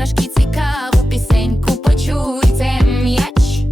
іграшки цікаву пісеньку почуйте м'яч.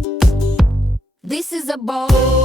This is a ball.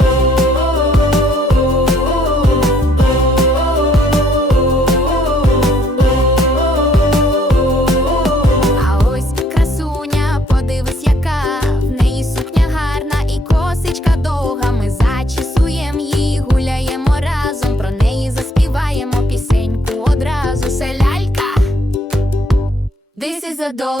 This is a doll.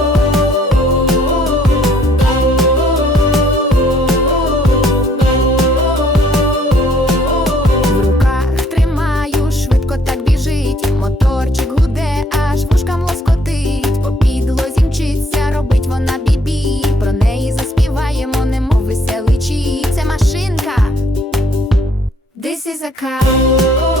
This is a car.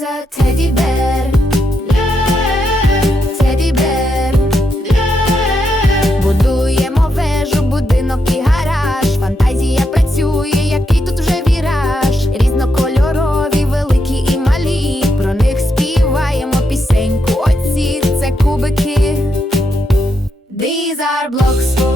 за Теді Бер Теді Бер Будуємо вежу, будинок і гараж. Фантазія працює, який тут вже віраж. Різнокольорові, великі і малі. Про них співаємо пісеньку. Оці це кубики. These are blocks for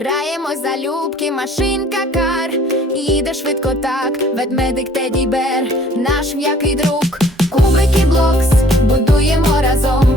граємо за любки, машинка кар, їде швидко так, ведмедик Теді Бер, наш м'який друг, кубики блокс, будуємо разом,